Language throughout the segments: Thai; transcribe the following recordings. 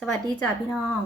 สวัสดีจ้าพี่น้อง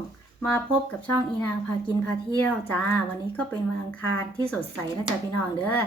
มาพบกับช่องอีนางพากินพาเที่ยวจ้า วันนี้ก็เป็นวันอังคารที่สดใสนะจ้าพี่น้องเด้อ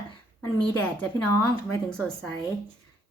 มันมีแดดจ้าพี่น้องทำไมถึงสดใส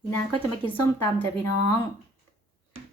อีนางก็จะมากินส้มตำจ้าพี่น้อง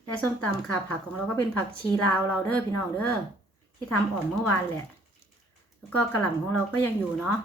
และส้มตำค่ะผักของเราก็เป็นผักชีลาวเราเด้อพี่น้องเด้อที่ทำอ่อมเมื่อวานแหละ แล้วก็กระหล่ำของเราก็ยังอยู่เนาะ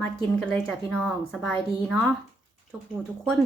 มากินกันเลยจ้าพี่น้องสบายดีเนาะทุกผู้ทุกคน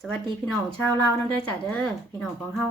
สวัสดีพี่น้องชาวลาวน้ำเด้อจ้าเด้อพี่น้องของเฮา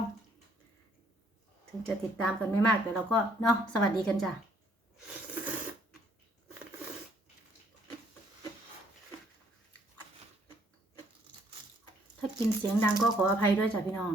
ถึงจะติดตามกันไม่มากแต่เราก็เนาะสวัสดีกันจ้ะถ้ากินเสียงดังก็ขออภัยด้วยจ้ะพี่น้อง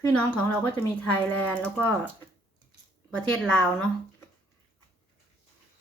พี่น้องของเราก็จะมีไทยแลนด์แล้วก็ประเทศลาวเนาะ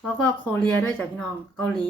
แล้วก็โคเรียด้วยจ้ะพี่น้องเกาหลี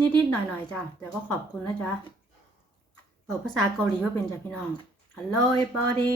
นิดๆหน่อยๆจ้ะแต่ก็ขอบคุณนะจ๊ะ บอกภาษาเกาหลีว่าเป็นจ้ะพี่น้อง Hello everybody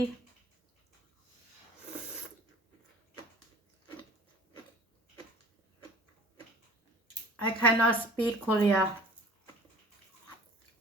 I cannot speak Korea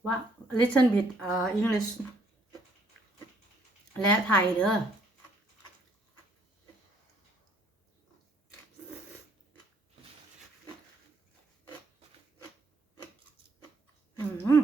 what little bit uh, English และไทยเด้ออืม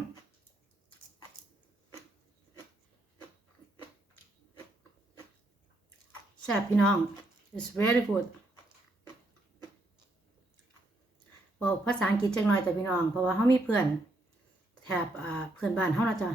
แซ่บพี่น้อง it's very good บอกภาษาอังกฤษจังหน่อยแต่พี่น้อง เพราะว่าเขามีเพื่อนแถบเพื่อนบ้านเขานะจ๊ะ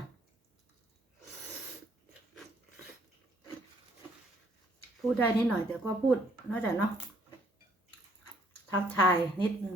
พูดได้นิดหน่อยแต่ก็พูดนอกจากเนาะทักทายนิดนึง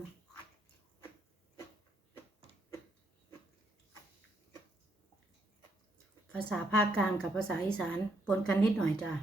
ภาษาภาคกลางกับภาษาอีสานปนกันนิดหน่อยจ้ะ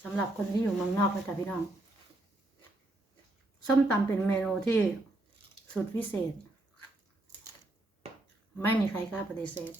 สำหรับคนที่อยู่เมืองนอกนะจ๊ะพี่น้อง ส้มตำเป็นเมนูที่สุดพิเศษ ไม่มีใครกล้าปฏิเสธ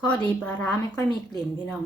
ข้อดีปลาร้าไม่ค่อยมีกลิ่นพี่น้อง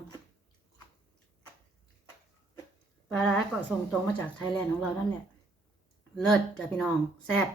ปลาร้าก็ส่งตรงมาจากไทยแลนด์ของเรานั่นแหละ เลิศจ้ะพี่น้องแซ่บ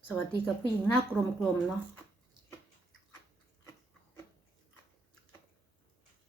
ส วัสดีกับผู้หญิงหน้ากลมๆเนาะ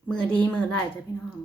มือดีมือได้จ้ะพี่น้อง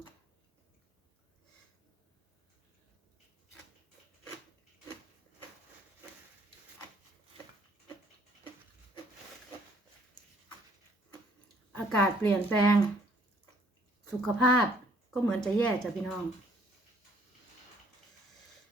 อากาศเปลี่ยนแปลง สุขภาพก็เหมือนจะแย่จ้ะพี่น้อง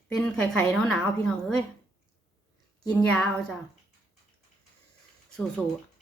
เป็นไข่ๆหนาวๆพี่น้องเอ้ย กินยาเอาจ้ะสู้ๆ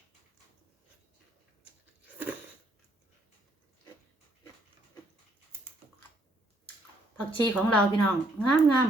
ผักชีของเราพี่น้อง งามงาม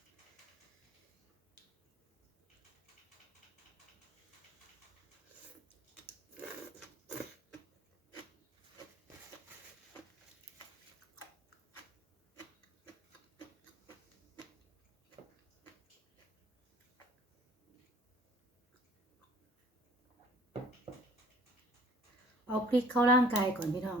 เอาพริกเข้าร่างกายก่อนพี่น้อง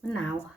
มันหนาวค่ะ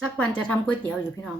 สักวันจะทำก๋วยเตี๋ยวอยู่พี่น้อง